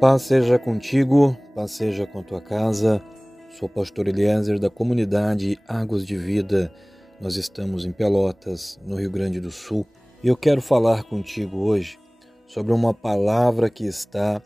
Paz seja contigo, paz seja com tua casa. Sou o pastor Eliezer da comunidade Águas de Vida. Nós estamos em Pelotas, no Rio Grande do Sul, e eu quero falar contigo hoje sobre uma palavra que está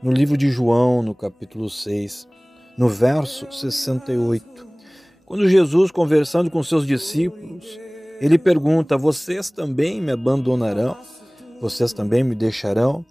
no livro de João, no capítulo 6, no verso 68. Quando Jesus, conversando com seus discípulos, ele pergunta: Vocês também me abandonarão? Vocês também me deixarão?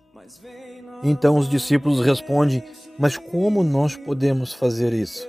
Então os discípulos respondem: Mas como nós podemos fazer isso?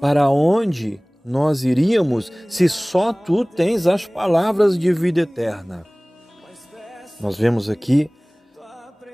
Para onde nós iríamos se só tu tens as palavras de vida eterna? Nós vemos aqui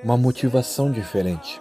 uma motivação diferente.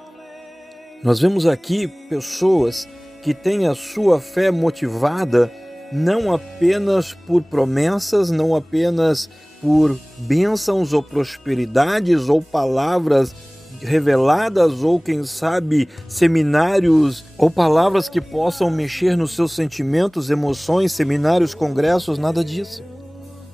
Nós vemos aqui pessoas que têm a sua fé motivada não apenas por promessas, não apenas por bênçãos ou prosperidades ou palavras reveladas ou quem sabe seminários ou palavras que possam mexer nos seus sentimentos, emoções, seminários, congressos, nada disso.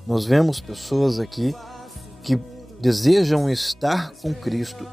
Nós vemos pessoas aqui que desejam estar com Cristo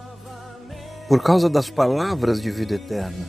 por causa das palavras de vida eterna.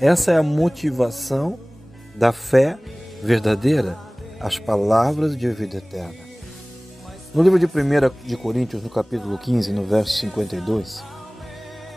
Essa é a motivação da fé verdadeira, as palavras de vida eterna. No livro de 1 de Coríntios, no capítulo 15, no verso 52,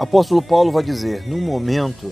Apóstolo Paulo vai dizer: num momento,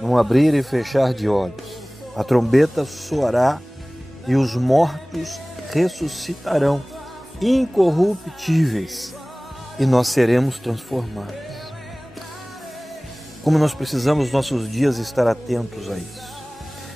num abrir e fechar de olhos, a trombeta soará e os mortos ressuscitarão, incorruptíveis, e nós seremos transformados. Como nós precisamos nossos dias estar atentos a isso.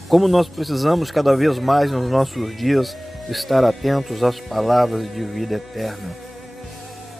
Como nós precisamos cada vez mais nos nossos dias estar atentos às palavras de vida eterna.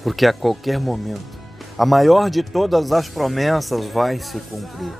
Porque a qualquer momento a maior de todas as promessas vai se cumprir.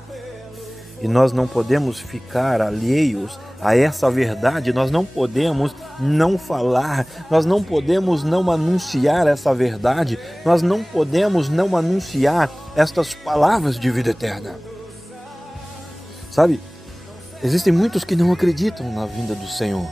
E nós não podemos ficar alheios a essa verdade, nós não podemos não falar, nós não podemos não anunciar essa verdade, nós não podemos não anunciar estas palavras de vida eterna. Sabe, existem muitos que não acreditam na vinda do Senhor,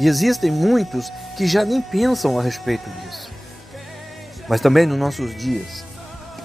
e existem muitos que já nem pensam a respeito disso. Mas também nos nossos dias,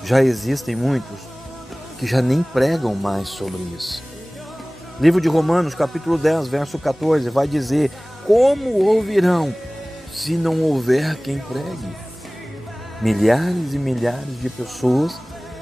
já existem muitos que já nem pregam mais sobre isso. Livro de Romanos, capítulo 10, verso 14, vai dizer: Como ouvirão se não houver quem pregue? Milhares e milhares de pessoas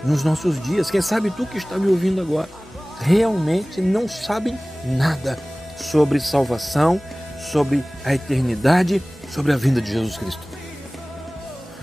nos nossos dias, quem sabe tu que está me ouvindo agora, realmente não sabem nada sobre salvação, sobre a eternidade, sobre a vinda de Jesus Cristo.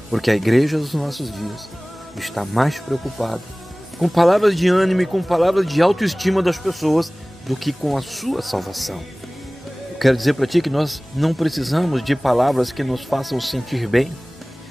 Porque a igreja dos nossos dias está mais preocupado com palavras de ânimo e com palavras de autoestima das pessoas do que com a sua salvação. Eu quero dizer para ti que nós não precisamos de palavras que nos façam sentir bem.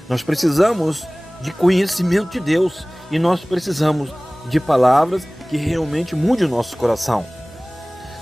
Nós precisamos de conhecimento de Deus e nós precisamos de palavras que realmente mudem o nosso coração.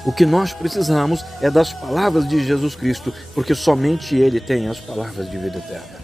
O que nós precisamos é das palavras de Jesus Cristo, porque somente Ele tem as palavras de vida eterna.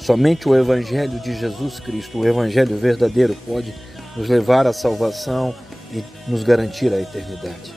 Somente o Evangelho de Jesus Cristo, o Evangelho verdadeiro, pode nos levar à salvação e nos garantir a eternidade.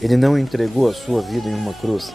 Ele não entregou a sua vida em uma cruz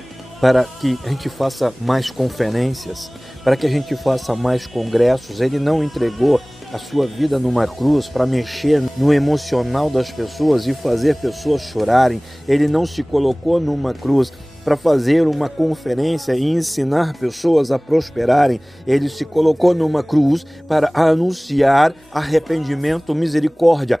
para que a gente faça mais conferências, para que a gente faça mais congressos. Ele não entregou a sua vida numa cruz para mexer no emocional das pessoas e fazer pessoas chorarem. Ele não se colocou numa cruz para fazer uma conferência e ensinar pessoas a prosperarem. Ele se colocou numa cruz para anunciar arrependimento, misericórdia,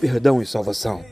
perdão e salvação.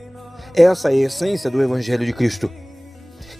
Essa é a essência do Evangelho de Cristo.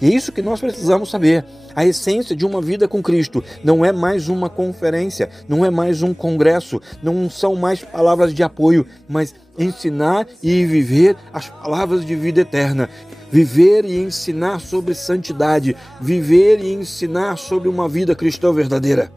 E é isso que nós precisamos saber. A essência de uma vida com Cristo não é mais uma conferência, não é mais um congresso, não são mais palavras de apoio, mas ensinar e viver as palavras de vida eterna. Viver e ensinar sobre santidade, viver e ensinar sobre uma vida cristã verdadeira.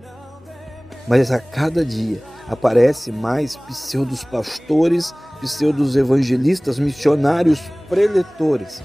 Mas a cada dia aparece mais pseudos pastores, pseudos evangelistas, missionários, preletores,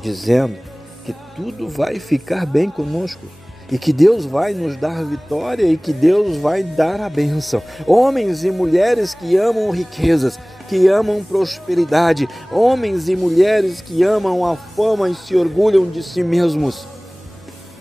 dizendo que tudo vai ficar bem conosco e que Deus vai nos dar vitória e que Deus vai dar a bênção. Homens e mulheres que amam riquezas, que amam prosperidade, homens e mulheres que amam a fama e se orgulham de si mesmos,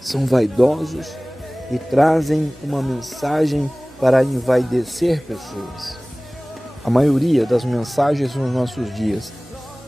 são vaidosos e trazem uma mensagem para envaidecer pessoas. A maioria das mensagens nos nossos dias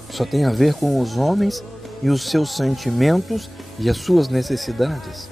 só tem a ver com os homens e os seus sentimentos e as suas necessidades.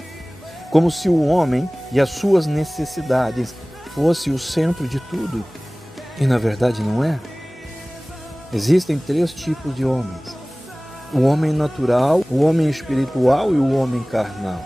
Como se o homem e as suas necessidades fosse o centro de tudo. E na verdade não é. Existem três tipos de homens: o homem natural, o homem espiritual e o homem carnal.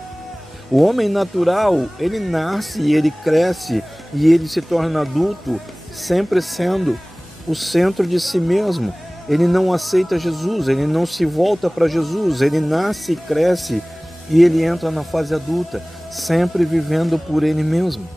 O homem natural, ele nasce ele cresce e ele se torna adulto, sempre sendo o centro de si mesmo. Ele não aceita Jesus, ele não se volta para Jesus, ele nasce, cresce e ele entra na fase adulta, sempre vivendo por ele mesmo.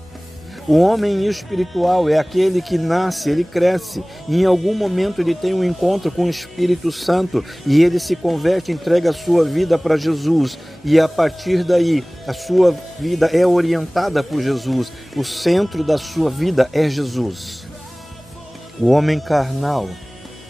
O homem espiritual é aquele que nasce, ele cresce, e em algum momento ele tem um encontro com o Espírito Santo e ele se converte, entrega a sua vida para Jesus, e a partir daí a sua vida é orientada por Jesus. O centro da sua vida é Jesus. O homem carnal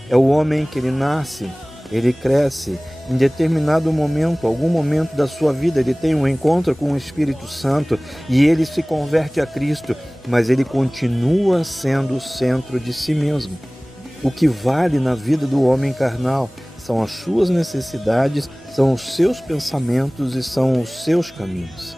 é o homem que ele nasce, ele cresce, em determinado momento, algum momento da sua vida, ele tem um encontro com o Espírito Santo e ele se converte a Cristo, mas ele continua sendo o centro de si mesmo. O que vale na vida do homem carnal são as suas necessidades, são os seus pensamentos e são os seus caminhos.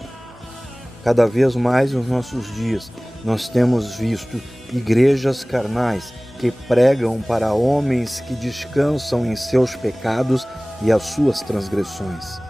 Cada vez mais nos nossos dias, nós temos visto igrejas carnais que pregam para homens que descansam em seus pecados e as suas transgressões.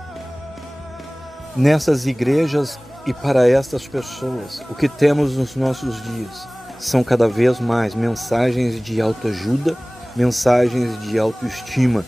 Nessas igrejas e para estas pessoas, o que temos nos nossos dias são cada vez mais mensagens de autoajuda, mensagens de autoestima,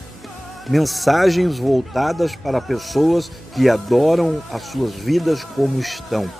mensagens voltadas para pessoas que adoram as suas vidas como estão.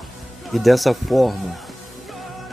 E dessa forma,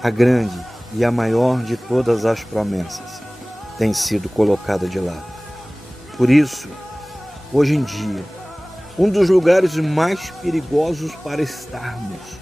a grande e a maior de todas as promessas tem sido colocada de lado. Por isso, hoje em dia, um dos lugares mais perigosos para estarmos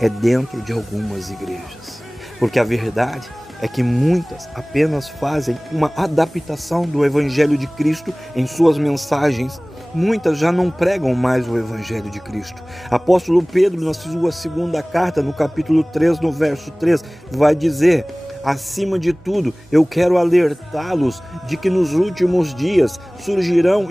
é dentro de algumas igrejas. Porque a verdade é que muitas apenas fazem uma adaptação do Evangelho de Cristo em suas mensagens. Muitas já não pregam mais o Evangelho de Cristo. Apóstolo Pedro, na sua segunda carta, no capítulo 3, no verso 3, vai dizer: Acima de tudo, eu quero alertá-los de que nos últimos dias surgirão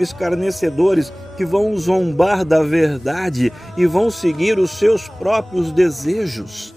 escarnecedores que vão zombar da verdade e vão seguir os seus próprios desejos.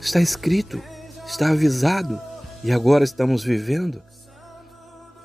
Está escrito, está avisado e agora estamos vivendo.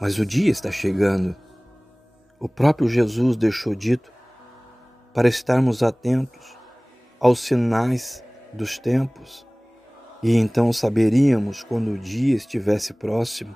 Mas o dia está chegando. O próprio Jesus deixou dito para estarmos atentos aos sinais dos tempos e então saberíamos quando o dia estivesse próximo,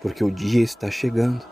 porque o dia está chegando.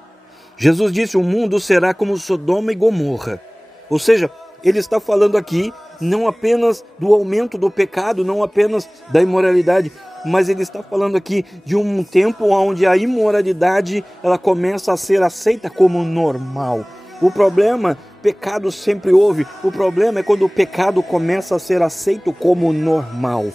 Jesus disse: O mundo será como Sodoma e Gomorra. Ou seja, ele está falando aqui não apenas do aumento do pecado, não apenas da imoralidade, mas ele está falando aqui de um tempo onde a imoralidade ela começa a ser aceita como normal. O problema, pecado sempre houve. O problema é quando o pecado começa a ser aceito como normal.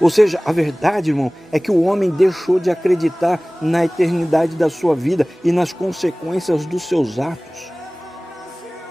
Ou seja, a verdade, irmão, é que o homem deixou de acreditar na eternidade da sua vida e nas consequências dos seus atos.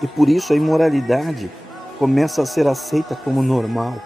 E por isso a imoralidade começa a ser aceita como normal.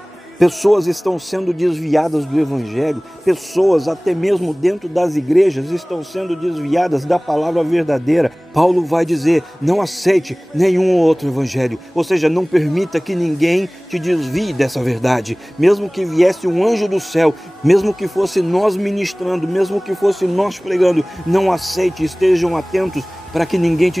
Pessoas estão sendo desviadas do Evangelho, pessoas, até mesmo dentro das igrejas, estão sendo desviadas da palavra verdadeira. Paulo vai dizer: não aceite nenhum outro Evangelho, ou seja, não permita que ninguém te desvie dessa verdade. Mesmo que viesse um anjo do céu, mesmo que fosse nós ministrando, mesmo que fosse nós pregando, não aceite, estejam atentos para que ninguém te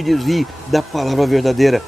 desvie da palavra verdadeira.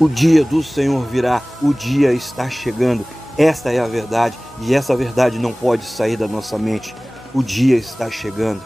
O dia do Senhor virá, o dia está chegando. Esta é a verdade e essa verdade não pode sair da nossa mente. O dia está chegando.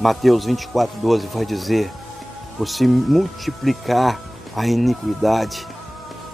Mateus 24, 12 vai dizer: Por se multiplicar a iniquidade,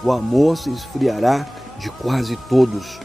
o amor se esfriará de quase todos.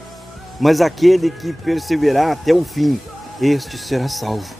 Mas aquele que perseverar até o fim, este será salvo.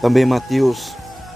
Também Mateus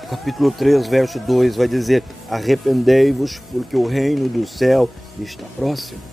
capítulo 3, verso 2 vai dizer: Arrependei-vos, porque o reino do céu está próximo.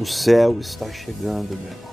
O céu está chegando, meu irmão.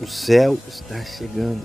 O céu está chegando.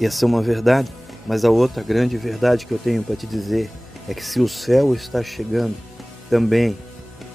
Essa é uma verdade, mas a outra grande verdade que eu tenho para te dizer é que se o céu está chegando, também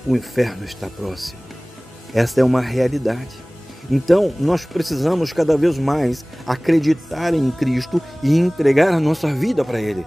o inferno está próximo. Esta é uma realidade. Então, nós precisamos cada vez mais acreditar em Cristo e entregar a nossa vida para Ele.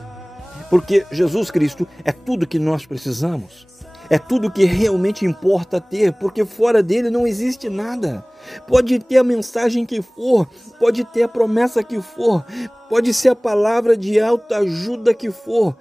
Porque Jesus Cristo é tudo que nós precisamos. É tudo que realmente importa ter, porque fora dele não existe nada. Pode ter a mensagem que for, pode ter a promessa que for, pode ser a palavra de alta ajuda que for.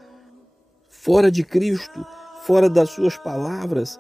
Fora de Cristo, fora das suas palavras,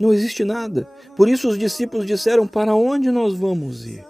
não existe nada. Por isso os discípulos disseram: Para onde nós vamos ir?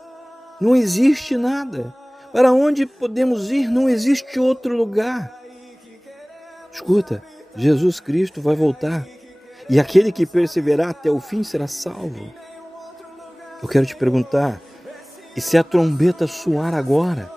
Não existe nada. Para onde podemos ir? Não existe outro lugar. Escuta, Jesus Cristo vai voltar e aquele que perseverar até o fim será salvo. Eu quero te perguntar: e se a trombeta soar agora?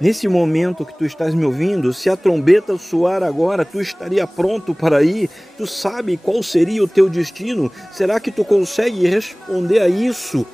Nesse momento que tu estás me ouvindo, se a trombeta soar agora, tu estaria pronto para ir? Tu sabe qual seria o teu destino? Será que tu consegue responder a isso?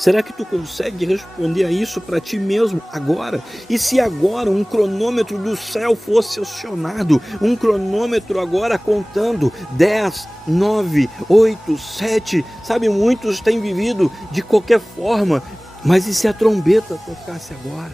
Será que tu consegue responder a isso para ti mesmo agora? E se agora um cronômetro do céu fosse acionado, um cronômetro agora contando 10, 9, 8, 7, sabe, muitos têm vivido de qualquer forma, mas e se a trombeta tocasse agora?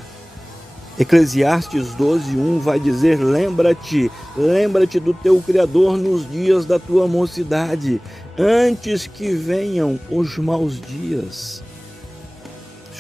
Eclesiastes 12:1 vai dizer: Lembra-te, lembra-te do teu Criador nos dias da tua mocidade, antes que venham os maus dias.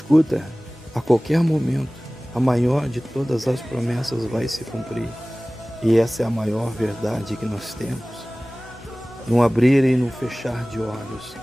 Escuta, a qualquer momento, a maior de todas as promessas vai se cumprir. E essa é a maior verdade que nós temos. No abrir e no fechar de olhos,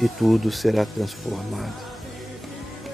e tudo será transformado.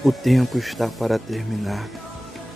O tempo está para terminar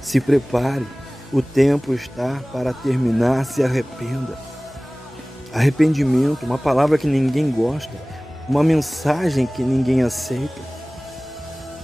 se prepare, o tempo está para terminar, se arrependa. Arrependimento, uma palavra que ninguém gosta, uma mensagem que ninguém aceita.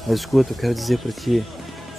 Mas escuta, eu quero dizer para ti,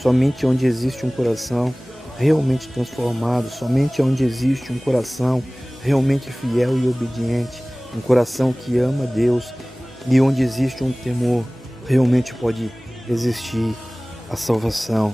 somente onde existe um coração realmente transformado, somente onde existe um coração realmente fiel e obediente, um coração que ama Deus e onde existe um temor, realmente pode existir a salvação.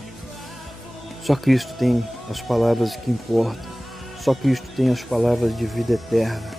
Só Cristo tem as palavras que importam. Só Cristo tem as palavras de vida eterna.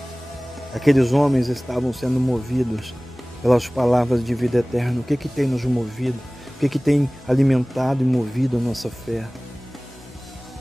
Aqueles homens estavam sendo movidos pelas palavras de vida eterna. O que que tem nos movido? O que que tem alimentado e movido a nossa fé?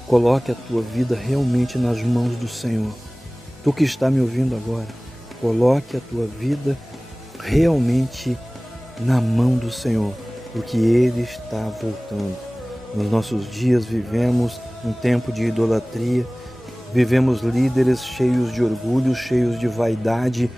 Coloque a tua vida realmente nas mãos do Senhor. Tu que está me ouvindo agora, coloque a tua vida realmente na mão do Senhor, porque Ele está voltando. Nos nossos dias vivemos um tempo de idolatria, vivemos líderes cheios de orgulho, cheios de vaidade,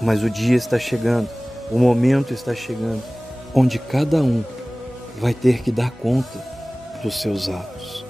mas o dia está chegando, o momento está chegando, onde cada um vai ter que dar conta dos seus atos.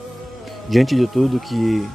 Diante de tudo que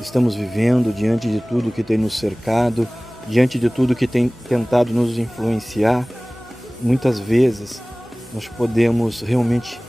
estamos vivendo, diante de tudo que tem nos cercado, diante de tudo que tem tentado nos influenciar, muitas vezes nós podemos realmente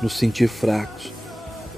nos sentir fracos.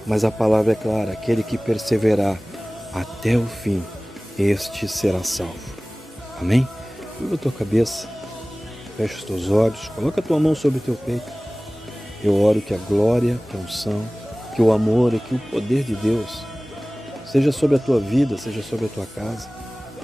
Mas a palavra é clara: aquele que perseverar até o fim, este será salvo. Amém? Curva a tua cabeça, fecha os teus olhos, coloca a tua mão sobre o teu peito. Eu oro que a glória, que a unção, que o amor e que o poder de Deus seja sobre a tua vida, seja sobre a tua casa,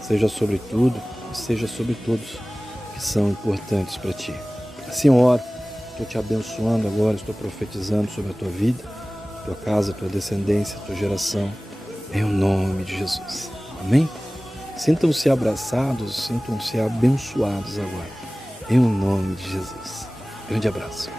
seja sobre tudo e seja sobre todos que são importantes para ti. Assim eu oro Estou te abençoando agora, estou profetizando sobre a tua vida, tua casa, tua descendência, tua geração, em nome de Jesus. Amém? Sintam-se abraçados, sintam-se abençoados agora, em nome de Jesus. Grande abraço.